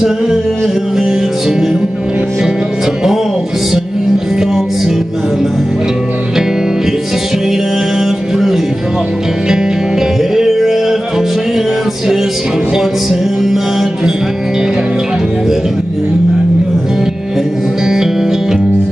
time it's new To all the same thoughts in my mind. It's a straight after leave Hair after chance, yes, but what's in my dream That in my hand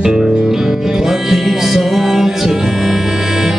The clock keeps on ticking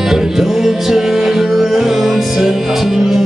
But it don't turn around, set to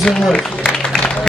so much.